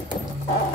you